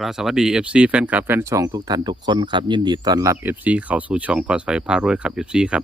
ครับสวัสดี FC แฟนคลับแฟนช่องทุกท่านทุกคนครับยินดีต้อนรับ FC เข้าสู่ช่องพอสไฟพารวยครับ FC ครับ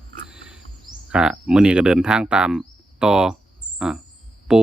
ค่ะมื้อนี้ก็เดินทางตามต่ออ่าปู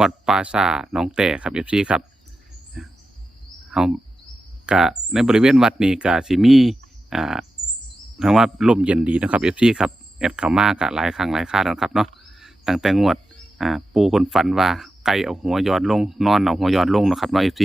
วัดปาสาทหนองแต่ครับ FC ครับเฮากะในบริเวณวัดนี้กะสิมีอ่าทางว่าลมเย็นดีนะครับ FC ครับแอดเข้ามากะหลายครั้งหลายคราแล้วครับเนาะตั้งแต่งวดอ่าปูคนฝันว่าไก่เอาหัวย้อนลงนอนเอาหัวย้อนลงนะครับเนาะ FC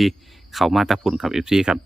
เขามาตะพุ่นครับเอฟซีครับ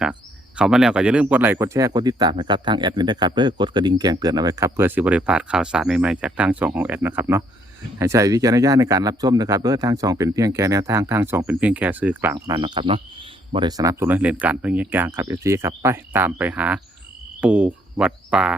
ก็เขามาแล้วก็อย่าลืมกดไลค์กดแชร์กดติดตามนะครับทางแอดนี่นะครับเด้อกดกระดิ่งแจ้งเตือนเอาไว้ครับเพื่อสิบริพลาดข่าวสารใหม่ๆจากทางช่องของแอดนะครับเนาะให้ใช้วิจารณญาณในการรับชมนะครับเด้อทางช่องเป็นเพียงแค่แนวทางทางช่องเป็นเพียงแค่สื่อกลางเท่านั้นนะครับเนาะบริสนับสนุนให้เล่นการเพื่อเงี้ยกลางครับเอฟซีครับไปตามไปหาปูวัดป่า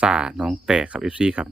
สาหน้องแต่ครับเอฟซีครับ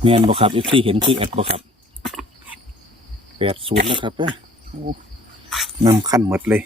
เมียนบ่ครับเอฟซีเห็นคือแอดบ่ครับแปดศูนย์แล้วครับเด้อ นำขั้นหมดเลย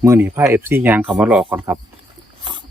เมื่อนี้ผ้าเอฟซียางเขามาหลอกก่อนครับ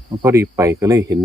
มันพอดีไปก็เลยเห็น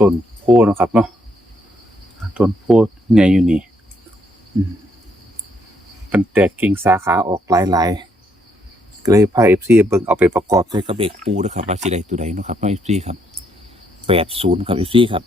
ต้นโพธิ์นะครับเนาะต้นโพธิ์ใหญ่อยู่นี่อืมมันแตกกิ่งสาขาออกหลายๆก็เลยผ้าเอฟซีเบิ่งเอาไปประกอบใส่กระเบกปูนะครับว่าสิใดตัวใดเนาะครับเอฟซีครับแปดศูนย์ครับเอฟซีครับ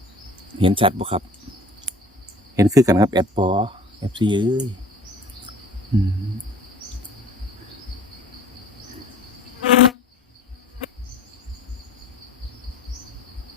เห็นชัดบ่ครับ เห็นคือกันครับแอดปอเอฟซีเอ้ย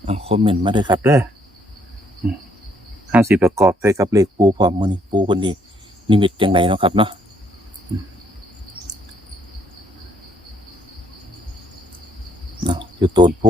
เอาคอมเมนต์มาเลยครับเด้อห้าสิประกอบใส่กับเลขปูพร้อมมือนี่ปูคนนี้นิมิตยังไงเนาะครับเนาะอืมเนาะอยู่โตนโพ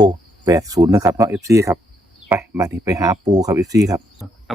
แปดศูนย์นะครับเนาะเอฟซีครับ ไปมาที่ไปหาปูครับเอฟซีครับ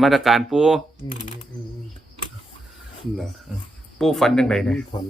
มาตรการปูอืมอืมอืมนั่นแหละปูฝันยังไงเนี่ยมีคน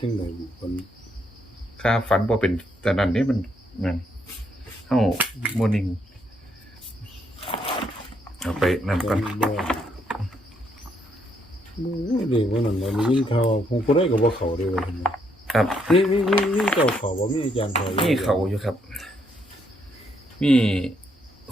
จังไหนบุคคลค่าฝันบ่เป็นแต่นั้นนี่มันมัน เฮ้าโมอนิงเอาไปนั่นคก่อนนบ่โอ้ยเด็กว่านั่นแหละมียินข่าวคงบ่ได้กับว่าเขาได้ว่าซั่นนะครับ นี่มีมีมีเจ้าเขาบ่มีอาจารย์เขาอยู่นี่เขาอยู่ครับ มี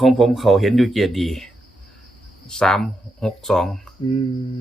ของผมเขาเห็นอยู่เกียรดีสามหกสองอื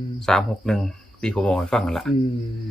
มสามหกหนึ่งที่ผมบอกให้ฟังกันละอืม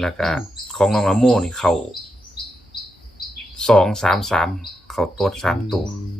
แล้วก็ของน้องละโมนี่เขา สองสามสามเขาตัวสามตัวอืม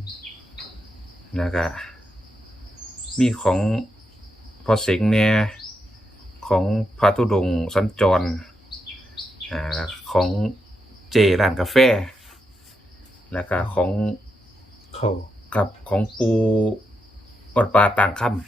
แล้วก็มีของพอเสงเนี่ยของพระธุดงค์สัญจรอ่าของเจร้านกาแฟ แล้วก็ของเขากับของปูวัดป่าต่างค่ำ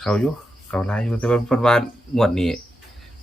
เขาอยู่เขาไล่อยู่แต่ว่าเพิ่นว่างวดนี้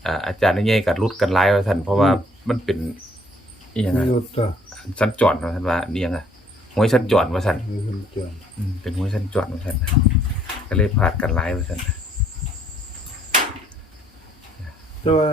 อ่าอาจารย์นี่ใหญ่กับรุดกันไล่ว่าท่านเพราะว่ามันเป็นอีหยังมีไงรถอะชั้นจอดว่าท่านว่านี่ยังไงหวยชั้นจอดว่าท่านมีคนจอดอืมเป็นหวยชั้นจอดว่าท่านก็เลยพลาดกันไล่ว่าท่านแต่ว่า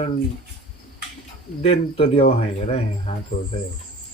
เด่นตัวเดียวให้ก็ได้หาตัวได้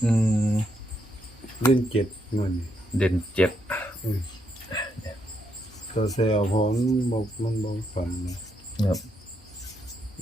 อืมเล่นเจ็ดเงินนี่เด่นเจ็ดอืมตัวเซลผมบอกมันบอกฝันนะครับ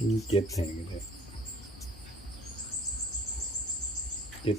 มีเจ็ดแห่งก็ได้เจ็ด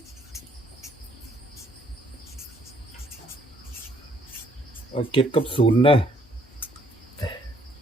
เอาเจ็ดกับศูนย์ได้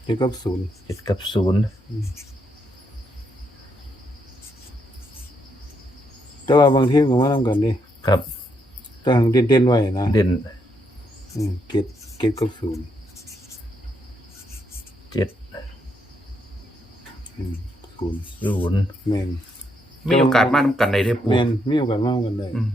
เจ็ดกับศูนย์เจ็ดกับศูนย์แต่ว่าบางทีก็มาทำกันดิครับแต่หังเด่นเด่นๆไว้นะเด่นอืมเจ็ดเจ็ดกับศูนย์เจ็ด อืมศูนย์ศูนย์แมนมีโอกาสมาทำกันในได้ปูแมนมีโอกาสมาทำกันได้อืม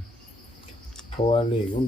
เพราะว่าเลขมัน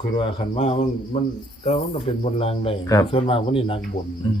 คือว่าขันมามันมันแต่ว่ามันก็เป็นบนรางได้ครับ ส่วนมากวันนี้นักบนอืม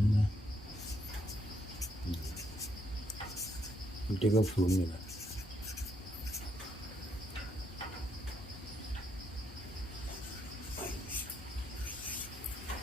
มันจะกับศูนย์นี่แหละ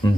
อืม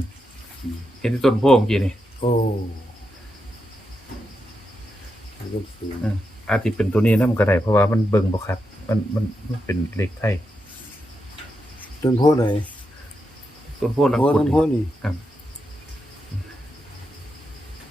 เห็นที่ต้นโพเมื่อกี้นี่โอ้ มันกับศูนย์อืมอาจจะเป็นตัวนี้นั่นก็ได้เพราะว่ามันเบิ่งบ่ครับมันมันมันเป็นเลขไทยต้นโพธิ์ไหนต้นโพลังโพคุดต้นโพธิ์นี่ครับ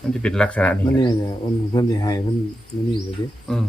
มันจะเป็นลักษณะนี้มันเนี่ยเนี่ยมันเพิ่นสิให้เพิ่นมันนี่ไปดิอืม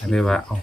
อันนี้ว่าเอา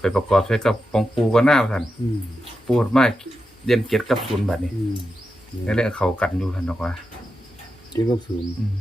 ไปประกอบใช้กับปองปูก็น่าท่านอืมปูดมากเย็นเกียรติกับศูนย์บัดนี้อืมนี่แหละเขากันอยู่ท่านบอกว่าเจ็ดกับศูนย์อืม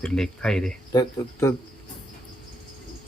เป็นเลขไทยเด้แต่แต่แต่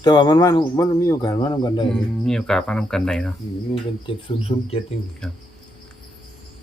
แต่ว่ามันมันมันมีโอกาสมานำกันได้อืเลยมมีโอกาสมานำกันได้เนาะอืมนี่เป็นเจ็ดศูนย์ศูนย์เจ็ดจริง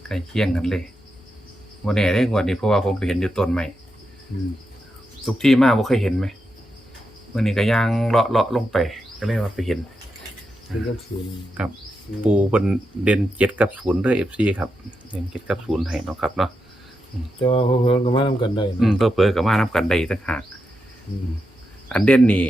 ใกล้เคียงกันเลยวันนี้ได้งวดนี้เพราะว่าผมไปเห็นอยู่ต้นใหม่อืมทุกที่มาบ่เคยเห็นไหมวันนี้ก็ย่างเลาะเลาะลงไป ก็เลยว่าไปเห็นเจ็ดกับศูนย์ครับ ปูเป็นเด่นเจ็ดกับศูนย์เด้อเอฟซีครับ เด่นเจ็ดกับศูนย์ให้เนาะครับเนาะ แต่ว่าเพิ่นก็มานำกันได้อืนะมเพื่อเปิดกับมานับกันได้ต่างหากอืมอันเด่นนี่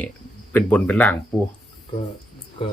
เป็นบนเป็นล่างปู ก็ก็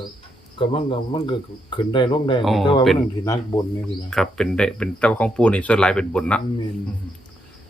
ก็มันก็มันก็ขึ้นได้ลงได้อ๋อนะแต่ว่าเป็มันนที่นักบนนี่สินะครับ เป็นได้เป็นเต้าของปูนี่ส่วนหลายเป็นบนเนาะอืมอืม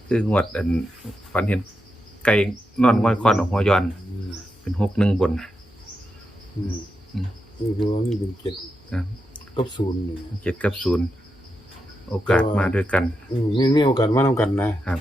คืองวดอันฝันเห็นไก่นอนง่อยคอนออกหัวย้อน อืมเป็นหกหนึ่งบน อืมอืม คือว่ามันเป็นเจ็ดครับกับศูนย์นี่ เจ็ดกับศูนย์ โอกาสมาด้วยกัน อืมมีมีโอกาสมานำกันนะครับ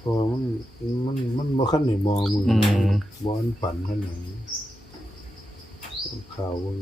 เพราะว่ามันมันมันบ่คันได้มองมืออมบ่อันฝันคันไหนข่าวว่า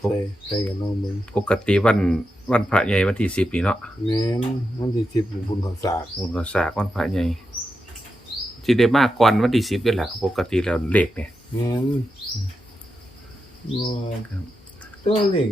ใส่ใส่กันน้องมึงปกติวันวันพระใหญ่วันที่สิบนี่เนาะแม่นมันที่สิบบุญของศาสตร์บุญกษากวันพระใหญ่ที่ได้มากก่อนวันที่สิบนี่แหละปกติแล้วเลขเนี่ยแม่นว่าครับ ตัวเล่ง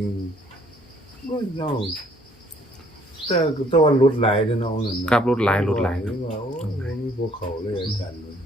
บ่เนาแต่ก็ตัวรถหลายเด้อน้องนั่นน่ะครับรถหลายรถหลาย ว่าโอ้ยมีภูเขาเลยอาจารย์เลย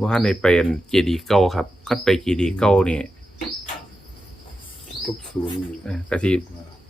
ว่าในไปอันเจดีย์เก่าครับคัดไปเจดีย์เก่านี่กับศูนย์นี่เอ่อกะที่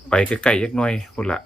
ไปใกล้ๆยักหน้อยพุ่นละ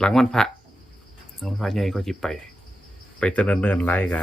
หลังวันพระหลังวันพระใหญ่ก็จิไป ไปเตือนเนินๆไรกะ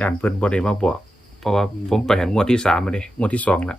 ย่านเพิ่นบ่ได้มาบอก เพราะว่าผมไปเห็นงวดที่สามมาเด้งวดที่สองละ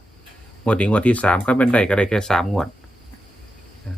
งวดนี้งวดที่สามก็เป็นได้ก็ได้แค่สามงวด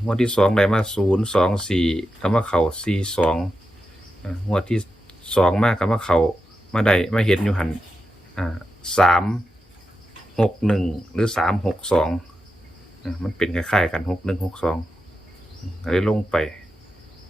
งวดที่สองได้มาศูนย์สองสี่คำว่าเข่าสี่สองงวดที่สองมากคำว่าเขามาได้มาเห็นอยู่หันอ่าสามหกหนึ่งหรือสามหกสองมันเป็นคล้ายๆกันหกหนึ่งหกสองเลยลงไป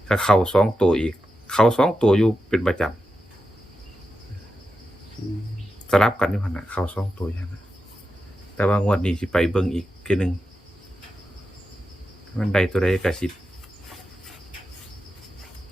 ถ้าเข่าสองตัวอีก เข่าสองตัวอยู่เป็นประจำอืม สลับกันอยู่หันนะเข้าสองตัวอย่างนะแต่ว่างวดนี้สิไปเบิ่งอีกทีหนึ่งมันใดตัวใดกระสิ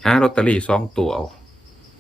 หาลอตเตอรี่สองตัวเอา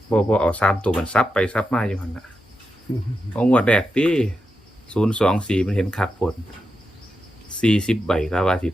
บ่บ่เอาสามตัวมันซับไปซับมาอยู่หันนะเอางวดแรกที่ศูนย์สองสี่มันเห็นขาดผลสี่สิบใบก็ว่าสิ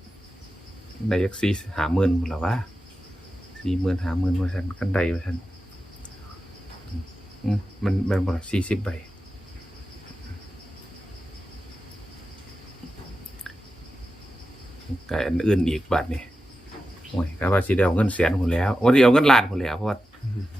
ได้ยักสี่หาหมื่นหมดแล้วว่าสี่หมื่นหาหมื่นว่าฉันกันใดว่าฉันอืมมันมันหมดสี่สิบใบ กับอันอื่นอีกบาทนี่โอ้ยก็ว่าสิได้เอาเงินแสนคนแล้ววันนี้เอาเงินล้านคนแล้วเพราะว่า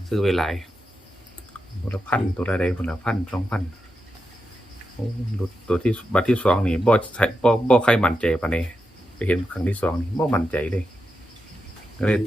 ซื้อไปหลายตัวละพันตัวละใดคนละพันสองพันโอ้หลุดตัวที่บัตรที่สองนี่บ่ใส่บ่บ่ใครมั่นใจปานนี้ไปเห็นครั้งที่สองนี่บ่มั่นใจเลยก็เลย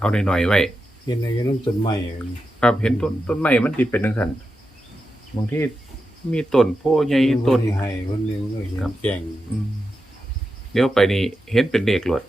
เอาหน่อยๆไว้เห็นในน้ำต้นไม้ครับเห็นต้นต้นไม้มันติเป็นจังซั่นบางที่มีต้นโพใหญ่ต้ต้นนให้คนนี้มันก็เห็ครันบแก่งอืม เดี๋ยวไปนี่เห็นเป็นเด็กหลด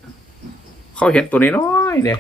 เขาเห็นตัวน้อยๆเนี่ย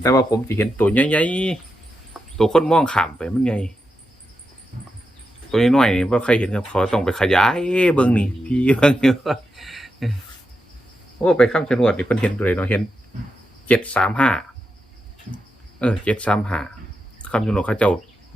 แต่ว่าผมจะเห็นตัวใหญ่ๆตัวคนมองขามไปมันใหญ่ตัวน้อยๆนี่ว่าใครเห็นกับเขาต้องไปขยายเบิ้งนี่พี่เบิ้งนี่ว่าโอ้ไปข้ามชะนวดนี่เพิ่นเห็นตัวไหนเนาะเห็นเจ็ดสามห้าเออเจ็ดสามห้าข้ามชะนวดเขาเจ้า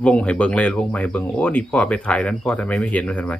วงให้เบิ้งเลยวงมาให้เบิ้งโอ้นี่พ่อไปถ่ายนั้นพ่อทำไมไม่เห็นมาทำไม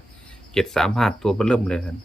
เจ็ดสามห้าตัวเบิ่มเริ่มเลยท่าน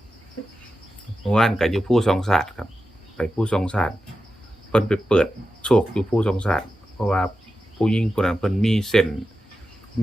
เมื่อวานกับอยู่ผู้ทรงศาสตร์ครับ ไปผู้ทรงศาสตร์เพิ่นไปเปิดโชคอยู่ผู้ทรงศาสตร์เพราะว่าผู้ยิ่งผู้นั้นเพิ่นมีเส้น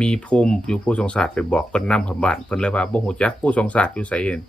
มีภูมิอยู่ผู้ทรงศาสตร์ไปบอกเพิ่นนำขับบ้านเพิ่นเลยว่าบ่ฮู้จักผู้ทรงศาสตร์อยู่ไสเห็น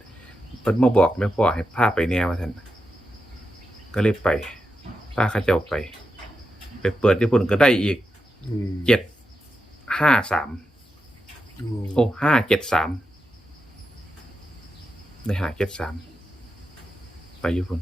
เพิ่นมาบอกแม่พ่อให้พาไปแนวว่าซั่นก็เลยไปพาเขาเจ้าไป ไปเปิดที่พุ่นก็ได้อีกอืมเจ็ดห้าสามโอ้โอ้ห้าเจ็ดสามได้หาเจ็ดสาม ไปอยู่พุ่น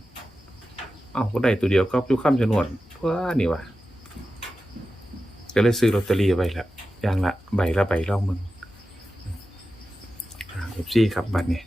เอ้าก็ได้ตัวเดียวก็อยู่ข้ามจนวนเพื่อนี่วะก็เลยซื้อลอตเตอรี่ไปละอย่างละใบละใบล่องมึงเอฟซีครับบัตรนี่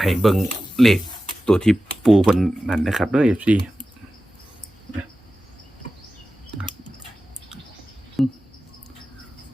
ให้เบิงเลขตัวที่ปูบนนั่นนะครับเด้วยเอฟซี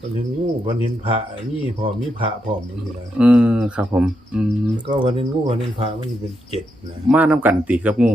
วันเห็นงูวันเห็นพระนี่พอมีพระพร้อมมันอยู่แล้วเออครับผม อืมแล้วก็วันเห็นงูวันเห็นพระมันสิเป็นเจ็ดนะมาน้ำกันติกับงู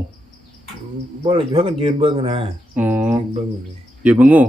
บ่เลยพากันยืนเบิ่งนะอ๋อยืนเบิ่งอยู่นี่อยู่เบนงู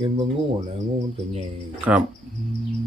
ยืนเบิ่งงูนะงูมันตัวใหญ่ครับอื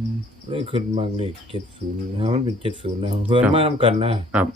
มเลยขึ้นมาเลข70นะมันเป็น70นะเพื่อนครับมานํกันนะครับ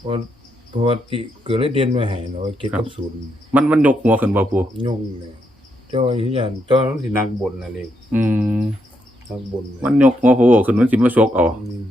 เพราะเพราะว่าที่เกิดเลยเด่นไว้ให้เนาะเจ็ดครักับบศูนย์มันมันยกหัวขึ้นบ่ปูยงเลยเจ้าอีหยันเจ้ามันสินักบนน่ะเลขอืมนักบนเลยมันยกหัวโผล่ขึ้นมันสิมาชกเอาอืม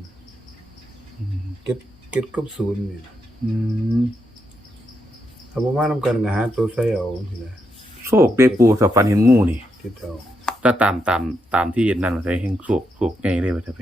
เก็ดเก็ดกับศูนย์นี่อืมถ้าบ่มานํกันก็หาตัวใส่เอาสินะโชคเด้ปูถ้าฟันเห็นงูนี่คิดเอาถ้าตามตามตามที่นั่นว่าใส่แห่งโชคโชคใหญ่เลยว่าจะไป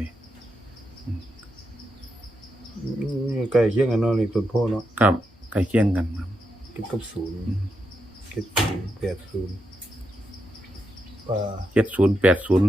อืมใกล้เคียงกันเนาะเลขต้นโพเนาะครับใกล้เคียงกันครับเก็ดกับศูนย์อืมเก็ดศูนย์แปดศูนย์ ป่าเจ็ดศูนย์แปดศูนย์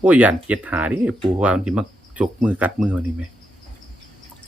โอ้ยยันเจ็ดหาดิปูว่ามันสิมาจกมือกัดมือวันนี้ไหม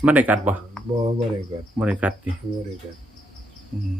มันได้กัดบ่บ่บ่ได้กันมันได้กัดดิบ่ได้กันอืม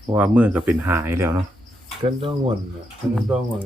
เพราะว่ามือก็เป็นหายแล้วเนาะ กันต้องงวนน่ะกันต้องงวน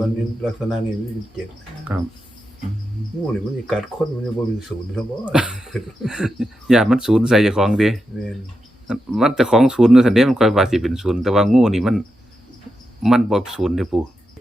วันนี้ลักษณะนี้มันเป็นเจ็ดครับอืมงูนี่มันสิกัดคนมันจะบ่เป็นศูนย์ซะบ่ขึ้นอย่ามันศูนย์ใส่เจ้าของดิ แม่นมันแต่ของศูนย์นั่นสันเดมันคอยว่าสิเป็นศูนย์แต่ว่างูนี่มัน มันบ่ศูนย์เด้อปู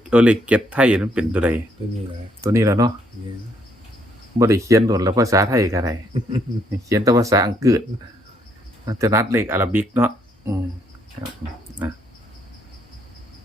เออเลขเก็ตไทยมันเป็นตัวใดตัวนี้แหละตัวนี้แล้วเนาะเนี่ยบ่ได้เขียนโดนแล้วภาษาไทยก็ได้ เขียนแต่ภาษาอังกฤษอัตนัดเลขอาราบิกเนาะอืมครับนะ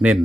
เน้น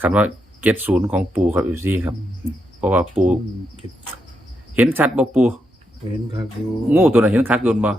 คำว่าเก็ตศูนย์ของปูครับอยู่ซี่ครับอืมเพราะว่าปูอืมเจ็ดเห็นชัดบ่ปู เห็นคักอยู่งูตัวนั้นเห็นคักโยนบ่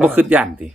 บ่คิดย่านติ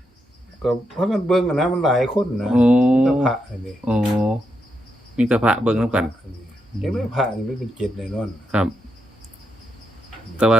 ก็เพราะกันเบิ่งกันนะมันหลายคนนะโอ้แต่พระอันนี้โอ้ มีแต่พระเบิ่งนํกันอันนี้ยังได้พระนี่มันเป็นเจ็ดแน่นอนครับ แต่ว่า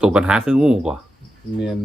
ตัวปัญหาคืองูบ่ เนียน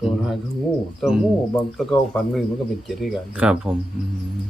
ตัวหาคืองูแต่อืมงูบางตะเกาฝันหนึงมันก็เป็นเจ็ดด้วยกันครับผมอืม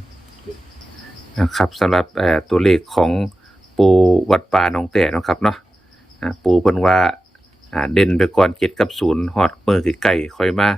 นะครับสำหรับเอ่อตัวเลขของปูวัดป่าหนองแต่เนาะครับเนาะอ่าปูเพิ่นว่าอ่าเด่นไปก่อนเจ็ดกับศูนย์ฮอดมือใกล้ๆค่อยมา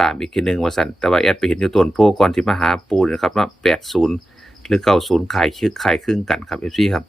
ตามอีกทีหนึงว่าซั่นแต่ว่าแอดไปเห็นอยู่ต้นโพก่อนที่มาหาปูเนยนะครับว่า80 หรือ90ขายชื่อขายครึ่งกันครับ FC ครับ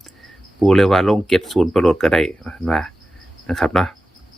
ปูเลยว่าลง70ประโลดก็ได้ว่านะครับเนาะ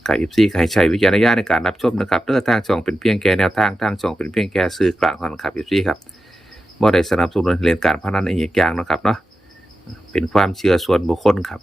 กับอีซีให้ใช้วิจารณญาณในการรับชมนะครับเลือกทางช่องเป็นเพียงแค่แนวทางทางช่องเป็นเพียงแค่สื่อกลางคนครับอีซีครับบ่ได้สนับสนุนเรียนการพนันอีกอย่างนะครับเนาะเป็นความเชื่อส่วนบุคคลครับ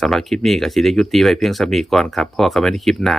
สำหรับคลิปนี้ก็สิได้ยุติไว้เพียงสมีก่อนครับพ่อกันไม่ในคลิปหน้า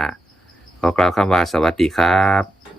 ขอกล่าวคำว่าสวัสดีครับ